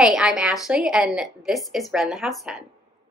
Hey, I'm Ashley, and this is Ren the House Hen.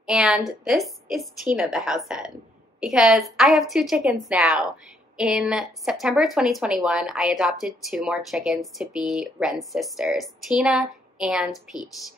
And this is Tina the House Hen because I have two chickens now. In September 2021, I adopted two more chickens to be Ren's sisters, Tina and Peach.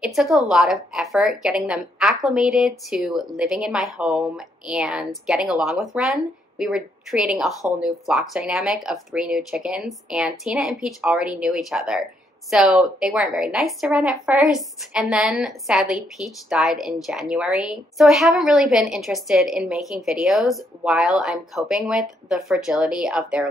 It took a lot of effort getting them acclimated to living in my home and getting along with Ren. We were creating a whole new flock dynamic of three new chickens, and Tina and Peach already knew each other. So they weren't very nice to Ren at first. And then sadly, Peach died in January. So I haven't really been interested in making videos while I'm coping with the fragility of their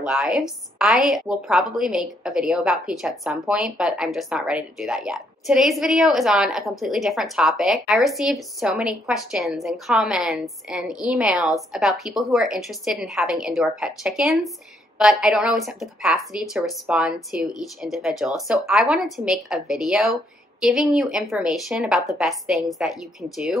lives. I will probably make a video about Peach at some point, but I'm just not ready to do that yet. Today's video is on a completely different topic. I received so many questions and comments and emails about people who are interested in having indoor pet chickens but I don't always have the capacity to respond to each individual. So I wanted to make a video giving you information about the best things that you can do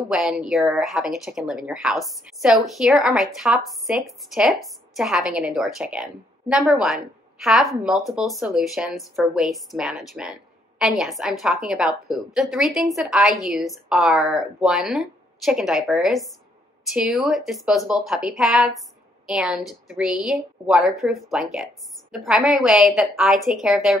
when you're having a chicken live in your house. So here are my top six tips to having an indoor chicken. Number one, have multiple solutions for waste management. And yes, I'm talking about poop. The three things that I use are one, chicken diapers, two, disposable puppy pads, and three waterproof blankets. The primary way that I take care of their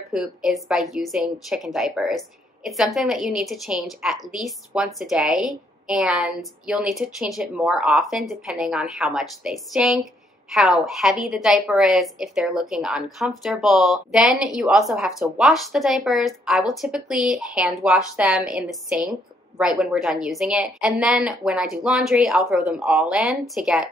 poop is by using chicken diapers. It's something that you need to change at least once a day, and you'll need to change it more often depending on how much they stink, how heavy the diaper is, if they're looking uncomfortable. Then you also have to wash the diapers. I will typically hand wash them in the sink right when we're done using it. And then when I do laundry, I'll throw them all in to get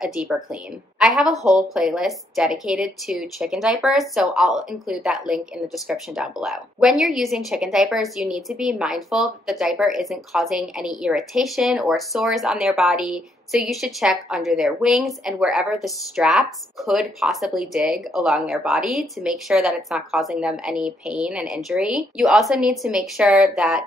a deeper clean. I have a whole playlist dedicated to chicken diapers, so I'll include that link in the description down below. When you're using chicken diapers, you need to be mindful that the diaper isn't causing any irritation or sores on their body so you should check under their wings and wherever the straps could possibly dig along their body to make sure that it's not causing them any pain and injury. You also need to make sure that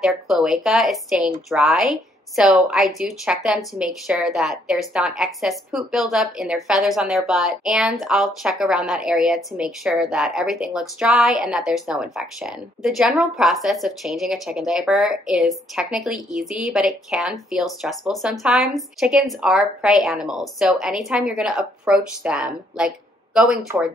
their cloaca is staying dry so I do check them to make sure that there's not excess poop buildup in their feathers on their butt. And I'll check around that area to make sure that everything looks dry and that there's no infection. The general process of changing a chicken diaper is technically easy, but it can feel stressful sometimes. Chickens are prey animals. So anytime you're going to approach them, like going toward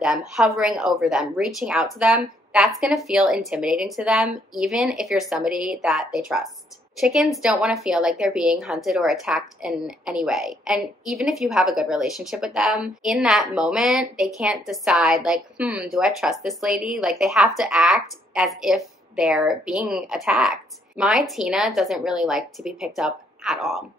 them, hovering over them, reaching out to them, that's going to feel intimidating to them, even if you're somebody that they trust. Chickens don't want to feel like they're being hunted or attacked in any way. And even if you have a good relationship with them, in that moment, they can't decide, like, hmm, do I trust this lady? Like, they have to act as if they're being attacked. My Tina doesn't really like to be picked up at all.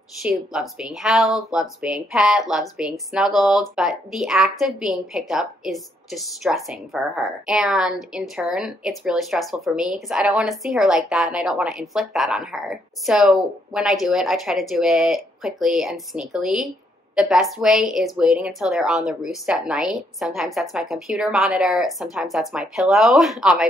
She loves being held, loves being pet, loves being snuggled, but the act of being picked up is distressing for her. And in turn, it's really stressful for me because I don't want to see her like that and I don't want to inflict that on her. So when I do it, I try to do it quickly and sneakily. The best way is waiting until they're on the roost at night. Sometimes that's my computer monitor, sometimes that's my pillow on my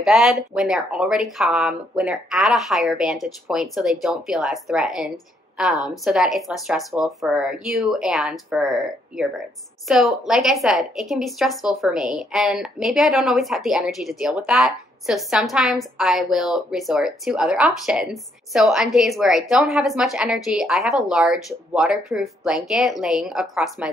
bed. When they're already calm, when they're at a higher vantage point so they don't feel as threatened, um, so that it's less stressful for you and for your birds. So, like I said, it can be stressful for me, and maybe I don't always have the energy to deal with that. So sometimes I will resort to other options. So on days where I don't have as much energy, I have a large waterproof blanket laying across my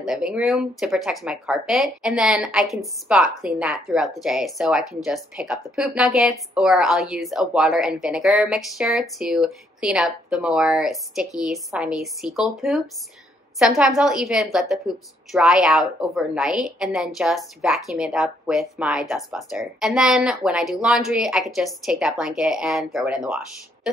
living room to protect my carpet. And then I can spot clean that throughout the day. So I can just pick up the poop nuggets or I'll use a water and vinegar mixture to clean up the more sticky, slimy cecal poops. Sometimes I'll even let the poops dry out overnight and then just vacuum it up with my dustbuster. And then when I do laundry, I could just take that blanket and throw it in the wash. The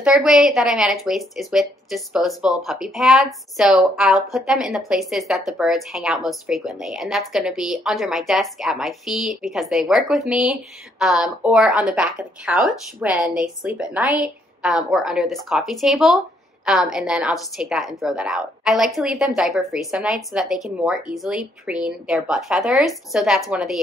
third way that I manage waste is with disposable puppy pads. So I'll put them in the places that the birds hang out most frequently. And that's going to be under my desk at my feet because they work with me, um, or on the back of the couch when they sleep at night, um, or under this coffee table. Um, and then I'll just take that and throw that out. I like to leave them diaper free some nights so that they can more easily preen their butt feathers. So that's one of the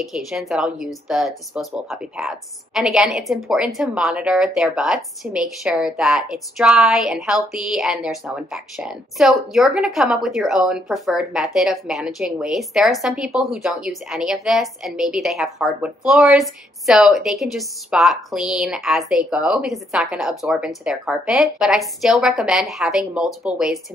occasions that I'll use the disposable puppy pads. And again, it's important to monitor their butts to make sure that it's dry and healthy and there's no infection. So you're going to come up with your own preferred method of managing waste. There are some people who don't use any of this and maybe they have hardwood floors, so they can just spot clean as they go because it's not going to absorb into their carpet. But I still recommend having multiple ways to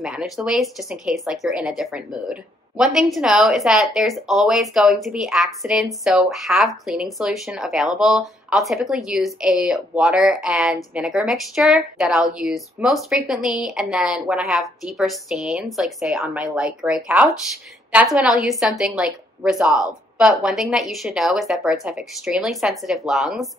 manage the waste just in case like you're in a different mood. One thing to know is that there's always going to be accidents, so have cleaning solution available. I'll typically use a water and vinegar mixture that I'll use most frequently. And then when I have deeper stains, like say on my light gray couch, that's when I'll use something like Resolve. But one thing that you should know is that birds have extremely sensitive lungs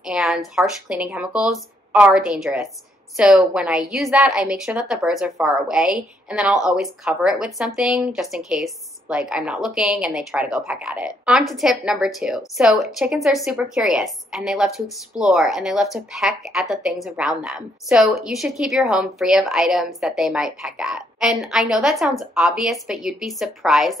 and harsh cleaning chemicals are dangerous. So when I use that, I make sure that the birds are far away and then I'll always cover it with something just in case like I'm not looking and they try to go peck at it. On to tip number two. So chickens are super curious and they love to explore and they love to peck at the things around them. So you should keep your home free of items that they might peck at. And I know that sounds obvious, but you'd be surprised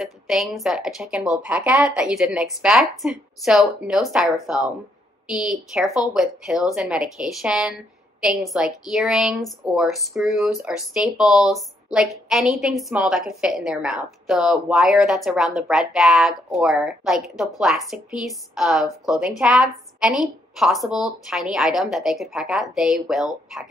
at the things that a chicken will peck at that you didn't expect. So no styrofoam. Be careful with pills and medication, things like earrings or screws or staples like anything small that could fit in their mouth. The wire that's around the bread bag or like the plastic piece of clothing tags. Any possible tiny item that they could peck at, they will peck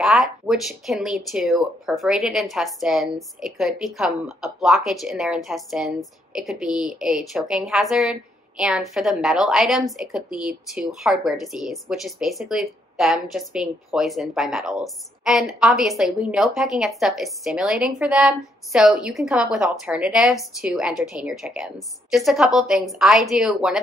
at, which can lead to perforated intestines. It could become a blockage in their intestines. It could be a choking hazard. And for the metal items, it could lead to hardware disease, which is basically them just being poisoned by metals. And obviously, we know pecking at stuff is stimulating for them, so you can come up with alternatives to entertain your chickens. Just a couple of things I do. One of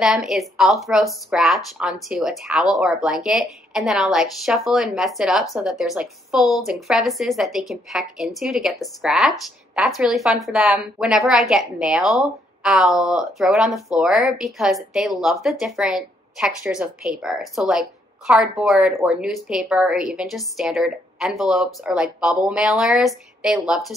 them is I'll throw scratch onto a towel or a blanket, and then I'll like shuffle and mess it up so that there's like folds and crevices that they can peck into to get the scratch. That's really fun for them. Whenever I get mail, I'll throw it on the floor because they love the different textures of paper. So, like, cardboard or newspaper or even just standard envelopes or like bubble mailers, they love to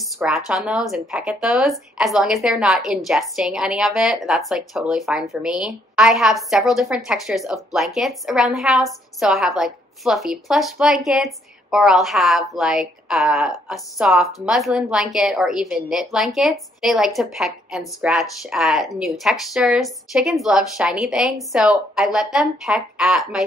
scratch on those and peck at those. As long as they're not ingesting any of it, that's like totally fine for me. I have several different textures of blankets around the house. So I have like fluffy plush blankets or I'll have like uh, a soft muslin blanket or even knit blankets. They like to peck and scratch at new textures. Chickens love shiny things, so I let them peck at my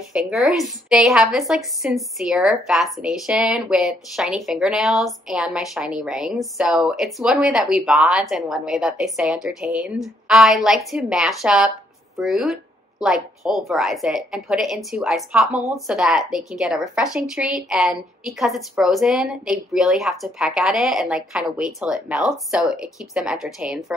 fingers. They have this like sincere fascination with shiny fingernails and my shiny rings. So it's one way that we bond and one way that they stay entertained. I like to mash up fruit like pulverize it and put it into ice pop molds so that they can get a refreshing treat. And because it's frozen, they really have to peck at it and like kind of wait till it melts. So it keeps them entertained for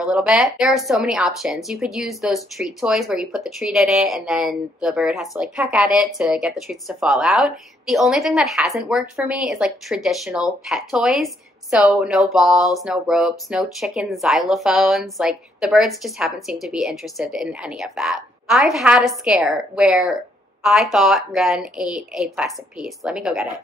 a little bit. There are so many options. You could use those treat toys where you put the treat in it and then the bird has to like peck at it to get the treats to fall out. The only thing that hasn't worked for me is like traditional pet toys. So no balls, no ropes, no chicken xylophones. Like the birds just haven't seemed to be interested in any of that. I've had a scare where I thought Ren ate a plastic piece. Let me go get it.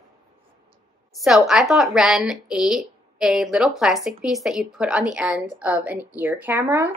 So I thought Ren ate a little plastic piece that you'd put on the end of an ear camera,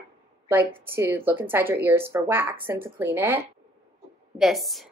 like to look inside your ears for wax and to clean it. This.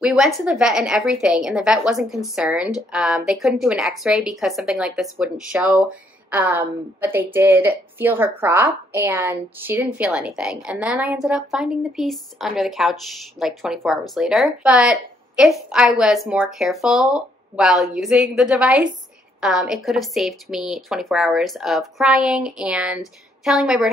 We went to the vet and everything, and the vet wasn't concerned. Um, they couldn't do an x ray because something like this wouldn't show. Um, but they did feel her crop and she didn't feel anything. And then I ended up finding the piece under the couch like 24 hours later. But if I was more careful while using the device, um, it could have saved me 24 hours of crying and telling my bird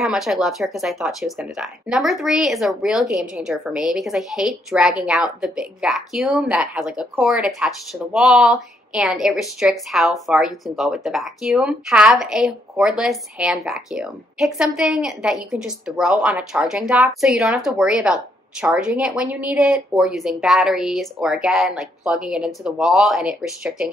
how much I loved her because I thought she was going to die. Number three is a real game changer for me because I hate dragging out the big vacuum that has like a cord attached to the wall and it restricts how far you can go with the vacuum. Have a cordless hand vacuum. Pick something that you can just throw on a charging dock so you don't have to worry about charging it when you need it or using batteries or again like plugging it into the wall and it restricting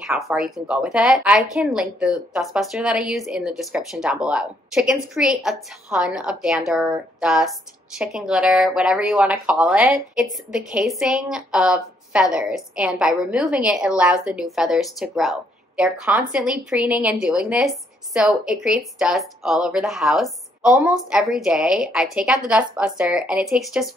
how far you can go with it. I can link the dustbuster that I use in the description down below. Chickens create a ton of dander, dust, chicken glitter, whatever you want to call it. It's the casing of feathers, and by removing it, it allows the new feathers to grow. They're constantly preening and doing this, so it creates dust all over the house. Almost every day, I take out the dust buster and it takes just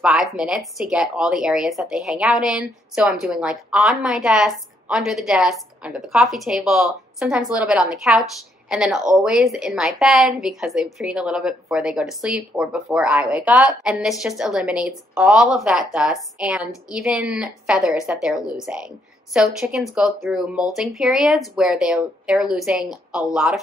five minutes to get all the areas that they hang out in. So I'm doing like on my desk, under the desk, under the coffee table, sometimes a little bit on the couch, and then always in my bed because they preen a little bit before they go to sleep or before I wake up. And this just eliminates all of that dust and even feathers that they're losing. So chickens go through molting periods where they they're losing a lot of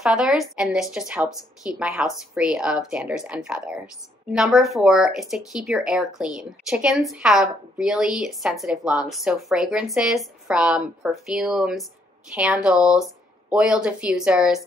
feathers and this just helps keep my house free of danders and feathers. Number 4 is to keep your air clean. Chickens have really sensitive lungs, so fragrances from perfumes, candles, oil diffusers,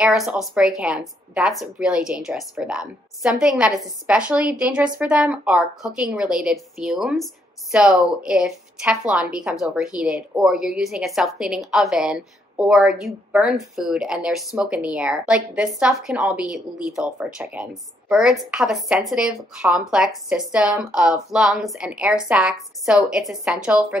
aerosol spray cans, that's really dangerous for them. Something that is especially dangerous for them are cooking related fumes. So if Teflon becomes overheated, or you're using a self cleaning oven, or you burn food and there's smoke in the air. Like this stuff can all be lethal for chickens. Birds have a sensitive, complex system of lungs and air sacs, so it's essential for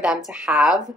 them to have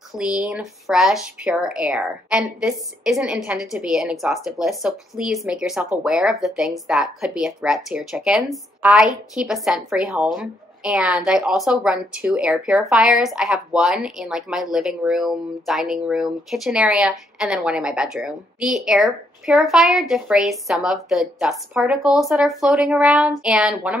clean, fresh, pure air. And this isn't intended to be an exhaustive list, so please make yourself aware of the things that could be a threat to your chickens. I keep a scent free home and I also run two air purifiers. I have one in like my living room, dining room, kitchen area, and then one in my bedroom. The air purifier defrays some of the dust particles that are floating around, and one of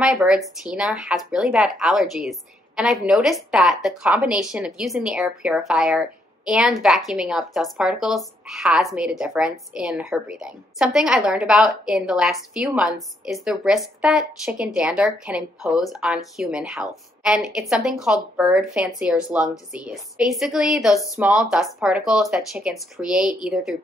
my birds, Tina, has really bad allergies. And I've noticed that the combination of using the air purifier and vacuuming up dust particles has made a difference in her breathing. Something I learned about in the last few months is the risk that chicken dander can impose on human health. And it's something called bird fancier's lung disease. Basically, those small dust particles that chickens create either through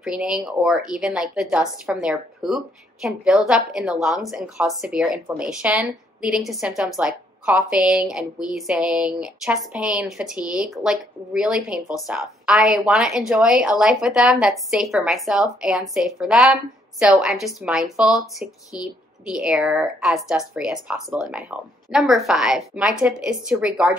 preening or even like the dust from their poop can build up in the lungs and cause severe inflammation, leading to symptoms like coughing and wheezing, chest pain, fatigue, like really painful stuff. I want to enjoy a life with them that's safe for myself and safe for them. So I'm just mindful to keep the air as dust free as possible in my home. Number five, my tip is to regard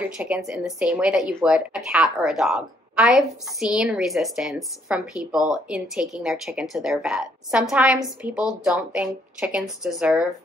your chickens in the same way that you would a cat or a dog. I've seen resistance from people in taking their chicken to their vet. Sometimes people don't think chickens deserve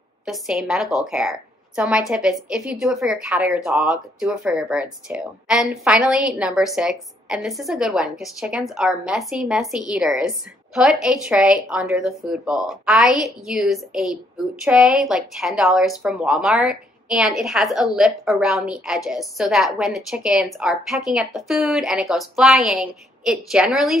the same medical care. So my tip is if you do it for your cat or your dog, do it for your birds too. And finally, number six, and this is a good one because chickens are messy, messy eaters. Put a tray under the food bowl. I use a boot tray, like $10 from Walmart, and it has a lip around the edges so that when the chickens are pecking at the food and it goes flying, it generally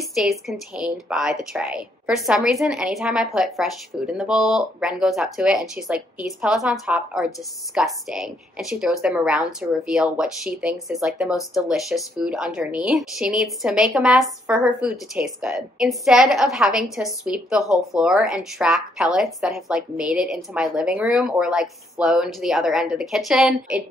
stays contained by the tray. For some reason, anytime I put fresh food in the bowl, Ren goes up to it and she's like, These pellets on top are disgusting. And she throws them around to reveal what she thinks is like the most delicious food underneath. She needs to make a mess for her food to taste good. Instead of having to sweep the whole floor and track pellets that have like made it into my living room or like flown to the other end of the kitchen, it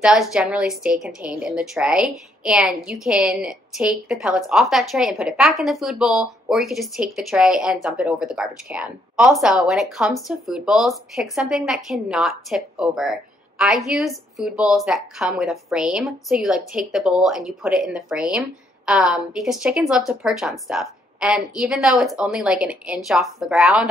does generally stay contained in the tray and you can take the pellets off that tray and put it back in the food bowl, or you could just take the tray and dump it over the garbage can. Also, when it comes to food bowls, pick something that cannot tip over. I use food bowls that come with a frame, so you like take the bowl and you put it in the frame um, because chickens love to perch on stuff. And even though it's only like an inch off the ground,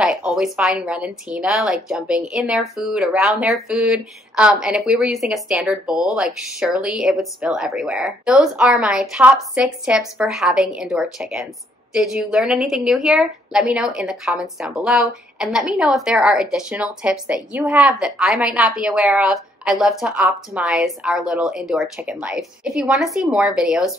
I always find Ren and Tina like jumping in their food, around their food. Um, and if we were using a standard bowl, like surely it would spill everywhere. Those are my top six tips for having indoor chickens. Did you learn anything new here? Let me know in the comments down below. And let me know if there are additional tips that you have that I might not be aware of I love to optimize our little indoor chicken life. If you want to see more videos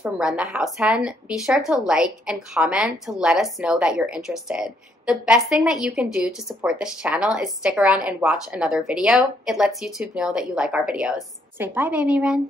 from Ren the House Hen, be sure to like and comment to let us know that you're interested. The best thing that you can do to support this channel is stick around and watch another video. It lets YouTube know that you like our videos. Say bye, baby Ren.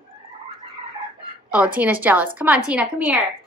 Oh, Tina's jealous. Come on, Tina, come here.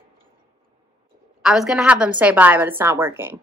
I was going to have them say bye, but it's not working.